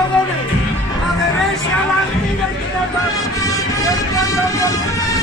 A la izquierda atrás. Bueno, bueno, no, no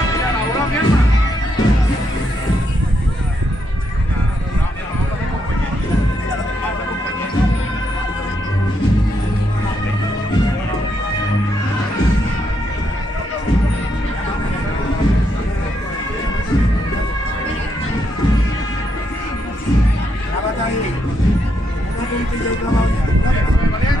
Valiente.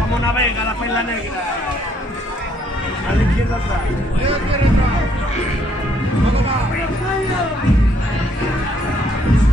Vamos a Vega, la perla negra. A la izquierda atrás.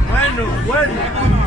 Bueno, bueno. Tiene ahí. Abordamos, abordamos. Algo, ¿eh? Ganándole. Eso. Navegando por ti. Eso es, pista. Mintiéndolo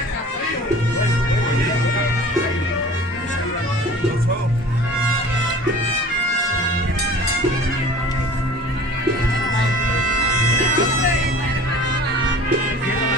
Yeah.